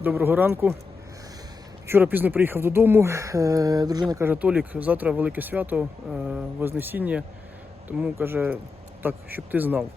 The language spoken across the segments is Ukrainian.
Доброго ранку. Вчора пізно приїхав додому. Е, Дружина каже, Толік, завтра велике свято, е, Вознесіння. Тому каже, так, щоб ти знав.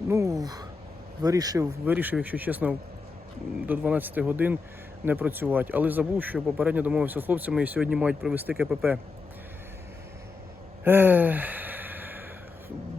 Ну, вирішив, вирішив, якщо чесно, до 12 годин не працювати. Але забув, що попередньо домовився з хлопцями і сьогодні мають привезти КПП.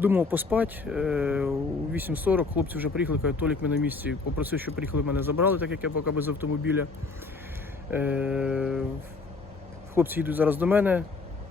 Думав поспати. Е, У 8.40 хлопці вже приїхали, кажуть, Толік ми на місці. Попросив, щоб приїхали, мене забрали, так як я поки без автомобіля. Е, Хлопці їдуть зараз до мене,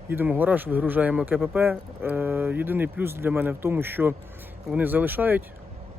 їдемо в гараж, вигружаємо КПП. Е, Єдиний плюс для мене в тому, що вони залишають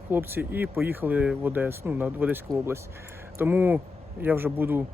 хлопці і поїхали в Одесу, ну, в Одеську область. Тому я вже буду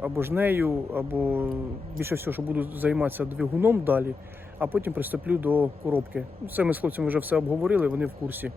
або ж нею, або більше всього, що буду займатися двигуном далі, а потім приступлю до коробки. Це ми з хлопцями вже все обговорили, вони в курсі.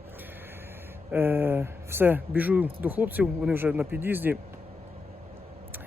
Е, все, біжу до хлопців, вони вже на під'їзді.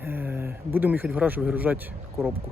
Е, будемо їхати в гараж вигружати коробку.